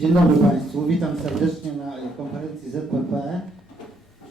Dzień dobry Państwu, witam serdecznie na konferencji ZPP,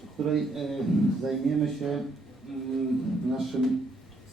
w której e, zajmiemy się mm, naszym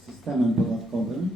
systemem podatkowym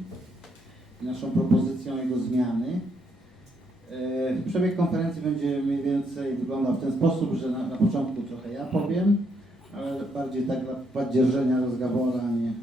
i naszą propozycją jego zmiany. E, Przebieg konferencji będzie mniej więcej wyglądał w ten sposób, że na, na początku trochę ja powiem, ale bardziej tak dla poddzierżenia rozgawora, a nie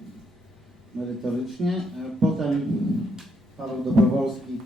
merytorycznie. E, Potem Paweł Dobrowolski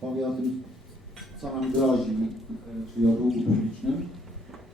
powie o tym, co nam grozi, e, czyli o długu publicznym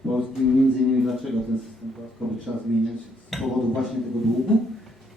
polskim, między innymi dlaczego ten system podatkowy trzeba zmieniać z powodu właśnie tego długu,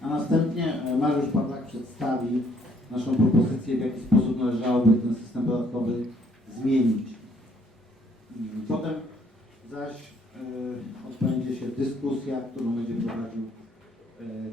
a następnie e, Mariusz Pawlak przedstawi naszą propozycję, w jaki sposób należałoby ten system podatkowy zmienić. Mm, Potem zaś e, odbędzie się dyskusja, którą będzie prowadził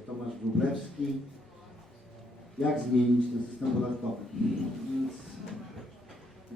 Tomasz Wróblewski, jak zmienić ten system podatkowy. Więc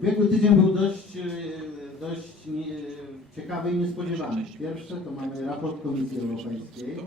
Ubiegły tydzień był dość, e, dość nie, ciekawy i niespodziewany. Pierwsze to mamy raport Komisji Europejskiej.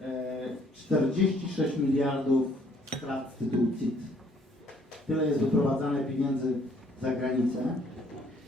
E, 46 miliardów strat z tytułu CIT. Tyle jest wyprowadzane pieniędzy za granicę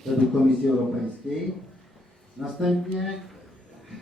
według Komisji Europejskiej. Następnie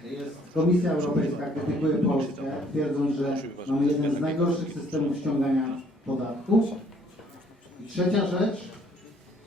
jest Komisja Europejska krytykuje Polskę, twierdząc, że mamy jeden z najgorszych systemów ściągania podatków. I trzecia rzecz,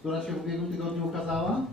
która się w ubiegłym tygodniu ukazała,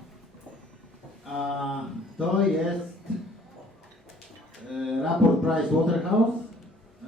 a to jest e, raport Price Waterhouse,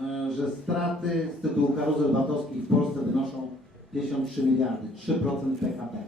e, że straty z tytułu karuzel VAT-owskich w Polsce wynoszą 53 miliardy, 3% PKB.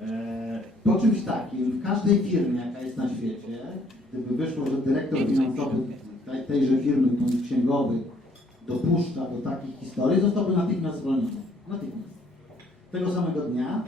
E, Po czymś takim, w każdej firmie, jaka jest na świecie, gdyby wyszło, że dyrektor finansowy tej- tejże firmy bądź księgowy dopuszcza do takich historii, zostałby natychmiast zwolniony. Natychmiast. Tego samego dnia.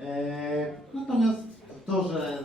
E, natomiast to, że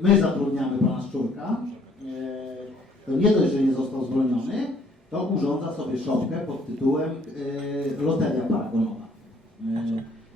my zatrudniamy pana Szczurka, e, to nie dość, że nie został zwolniony, to urządza sobie szopkę pod tytułem e, Loteria Paragonowa.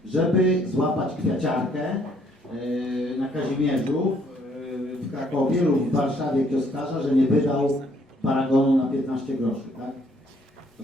Żeby złapać kwiaciarkę na Kazimierzu w Krakowie lub w Warszawie kioskarza, że nie wydał paragonu na 15 groszy. Tak?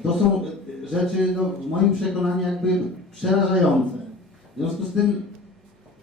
To są rzeczy no, w moim przekonaniu jakby przerażające. W związku z tym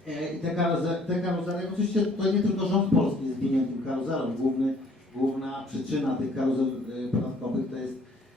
e, te, karuze, te karuzele, oczywiście to nie tylko rząd polski jest winien tym karuzelom. Główny, główna przyczyna tych karuzel e, podatkowych to jest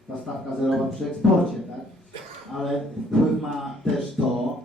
ta stawka zerowa przy eksporcie, tak? Ale wpływ ma też to,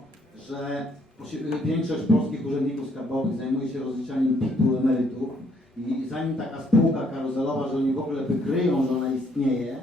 że osi- większość polskich urzędników skarbowych zajmuje się rozliczaniem PIT-u emerytów i zanim taka spółka karuzelowa, że oni w ogóle wykryją, że ona istnieje,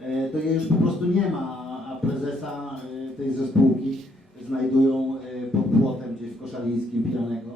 e, to jej już po prostu nie ma, a prezesa e, tejże spółki znajdują e, pod płotem gdzieś w Koszalińskim pijanego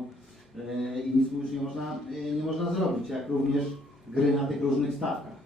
e, i nic mu już nie można, e, nie można zrobić, jak również gry na tych różnych stawkach.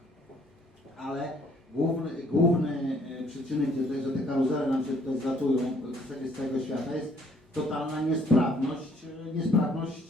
Ale główny, główny przyczyny, że te karuzele nam się tutaj zatują z całego świata jest totalna niesprawność, niesprawność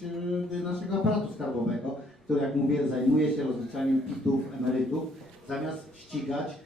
naszego aparatu skarbowego, który jak mówię zajmuje się rozliczaniem PIT-ów, emerytów, zamiast ścigać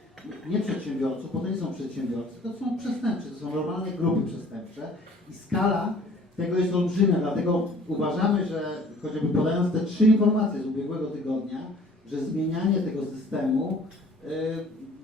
nie przedsiębiorców, bo to nie są przedsiębiorcy, to są przestępcy, to są normalne grupy przestępcze i skala tego jest olbrzymia, dlatego uważamy, że chociażby podając te trzy informacje z ubiegłego tygodnia, że zmienianie tego systemu y,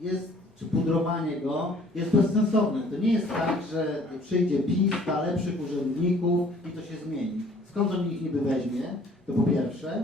jest, czy pudrowanie go jest bezsensowne. To nie jest tak, że przyjdzie PiS, da lepszych urzędników i to się zmieni. Skąd on ich niby weźmie, to po pierwsze.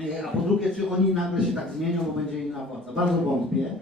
Y, A po drugie, czy oni nagle się tak zmienią, bo będzie inna płaca? Bardzo wątpię.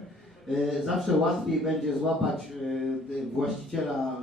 Y, Zawsze łatwiej będzie złapać y, właściciela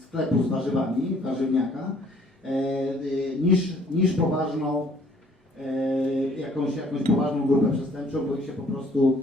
sklepu z warzywami, warzywniaka, niż, niż poważną, jakąś, jakąś poważną grupę przestępczą, bo ich się po prostu,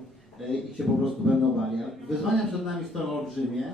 ich się po prostu będą bali. Wyzwania przed nami stoją olbrzymie.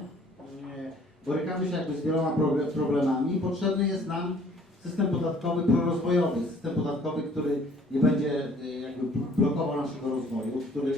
Borykamy się jakby z wieloma proble- problemami. Potrzebny jest nam system podatkowy prorozwojowy, system podatkowy, który nie będzie y, jakby blokował naszego rozwoju, który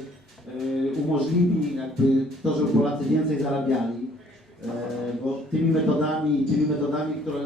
y, umożliwi jakby to, żeby Polacy więcej zarabiali, y, bo tymi metodami, tymi metodami, które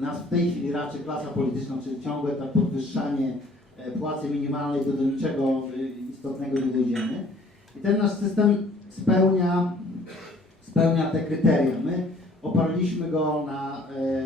nas w tej chwili raczy klasa polityczna, czyli ciągłe tak podwyższanie e, płacy minimalnej, to do niczego istotnego nie dojdziemy. I ten nasz system spełnia, spełnia te kryteria. My oparliśmy go na e,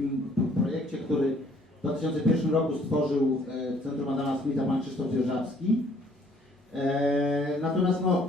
takim projekcie, który w 2001 roku stworzył e, Centrum Adama Smitha pan Krzysztof Dzierżawski. E, natomiast no,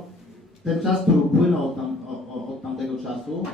ten czas, który upłynął od, tam, o- o- od tamtego czasu,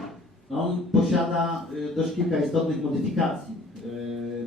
no on posiada y, dość kilka istotnych modyfikacji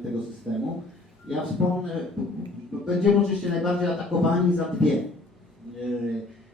tego systemu. Ja wspomnę, będziemy oczywiście najbardziej atakowani za dwie.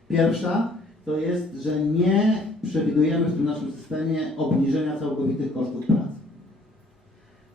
Pierwsza to jest, że nie przewidujemy w tym naszym systemie obniżenia całkowitych kosztów pracy.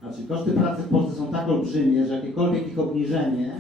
Znaczy koszty pracy w Polsce są tak olbrzymie, że jakiekolwiek ich obniżenie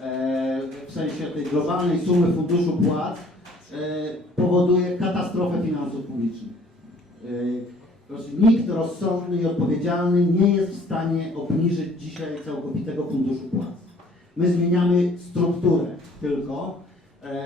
e, w sensie tej globalnej sumy funduszu płac e, powoduje katastrofę finansów publicznych. E, Nikt rozsądny i odpowiedzialny nie jest w stanie obniżyć dzisiaj całkowitego funduszu płac. My zmieniamy strukturę tylko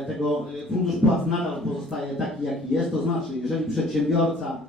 tego e, fundusz płac nadal pozostaje taki jaki jest, to znaczy jeżeli przedsiębiorca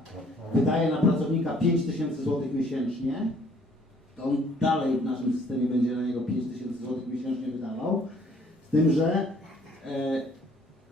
wydaje na pracownika 5 tysięcy złotych miesięcznie, to on dalej w naszym systemie będzie na niego 5 tysięcy złotych miesięcznie wydawał, z tym, że e,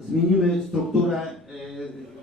zmienimy strukturę e,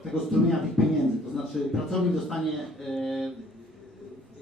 tego strumienia tych pieniędzy, to znaczy pracownik dostanie, e,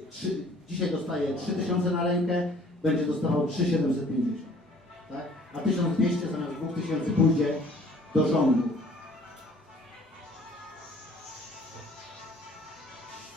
trzy, dzisiaj dostaje 3 tysiące na rękę, będzie dostawał 3,750, tak? A 1200 zamiast 2000 pójdzie do rządu.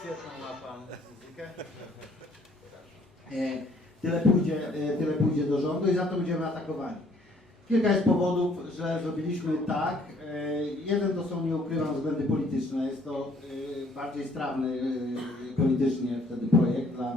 Świetną ma Pan muzykę. E, Tyle pójdzie, e, tyle pójdzie do rządu i za to będziemy atakowani. Kilka jest powodów, że zrobiliśmy tak. E, Jeden to są, nie ukrywam, względy polityczne. Jest to bardziej strawny politycznie wtedy projekt dla,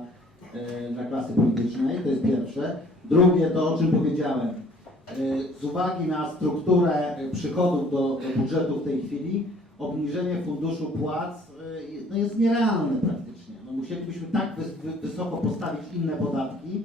dla klasy politycznej, to jest pierwsze. Drugie to, o czym powiedziałem. E, Z uwagi na strukturę e, przychodów do, do budżetu w tej chwili, obniżenie funduszu płac e, no jest nierealne praktycznie. No musielibyśmy tak wys- wy- wysoko postawić inne podatki,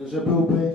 że byłby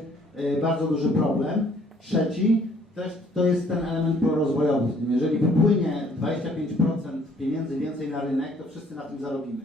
bardzo duży problem. Trzeci też to jest ten element prorozwojowy. Jeżeli wypłynie 25% pieniędzy więcej na rynek, to wszyscy na tym zarobimy.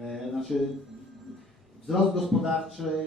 E, Znaczy wzrost gospodarczy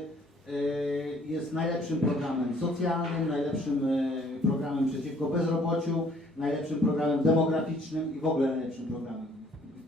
jest najlepszym programem socjalnym, najlepszym e, programem przeciwko bezrobociu, najlepszym programem demograficznym i w ogóle najlepszym programem.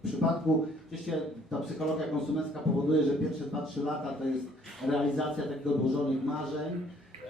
W przypadku, oczywiście ta psychologia konsumencka powoduje, że pierwsze 2-3 lata to jest realizacja takich odłożonych marzeń,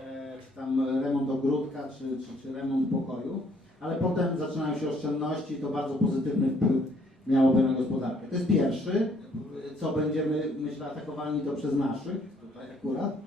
e, czy tam remont ogródka, czy, czy, czy remont pokoju, ale potem zaczynają się oszczędności i to bardzo pozytywny wpływ miałoby na gospodarkę. To jest pierwszy, co będziemy, myślę, atakowani to przez naszych, tutaj akurat.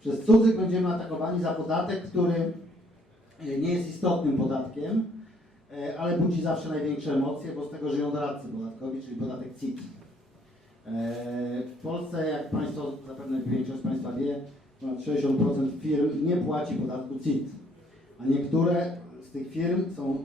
Przez cudzych będziemy atakowani za podatek, który e, nie jest istotnym podatkiem, e, ale budzi zawsze największe emocje, bo z tego żyją doradcy podatkowi, czyli podatek CIT. E, W Polsce, jak Państwo, zapewne większość z Państwa wie, ponad 60% firm nie płaci podatku CIT, a niektóre z tych firm są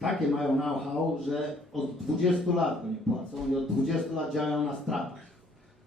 takie mają know-how, że od 20 lat go nie płacą i od 20 lat działają na stratach.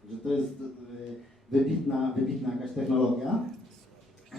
Że to jest wybitna, wybitna jakaś technologia.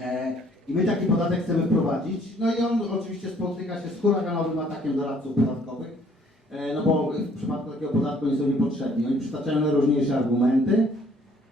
E, I my taki podatek chcemy wprowadzić. No i on oczywiście spotyka się z huraganowym atakiem doradców podatkowych. E, No bo w przypadku takiego podatku oni są niepotrzebni. Oni przytaczają najróżniejsze argumenty.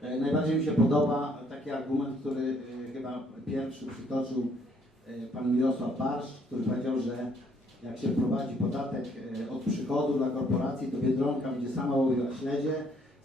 E, Najbardziej mi się podoba taki argument, który chyba pierwszy przytoczył pan Mirosław Barsz, który powiedział, że jak się wprowadzi podatek od przychodu dla korporacji, to Biedronka będzie sama łowiła śledzie,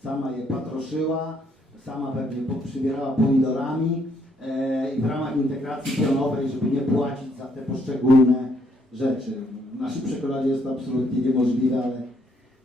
sama je patroszyła, sama pewnie przybierała pomidorami e, i w ramach integracji pionowej, żeby nie płacić za te poszczególne rzeczy. W naszym przekonaniu jest to absolutnie niemożliwe, ale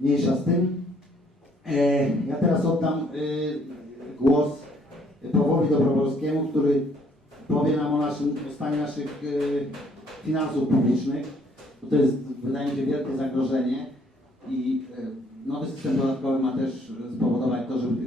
mniejsza z tym. E, Ja teraz oddam e, głos Pawłowi Dobrowolskiemu, który powie nam o naszym, o stanie naszych e, finansów publicznych. Bo to jest, wydaje mi się, wielkie zagrożenie i e, nowy system podatkowy ma też spowodować to, żeby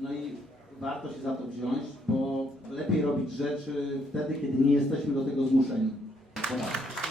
No i warto się za to wziąć, bo lepiej robić rzeczy wtedy, kiedy nie jesteśmy do tego zmuszeni. Podatki.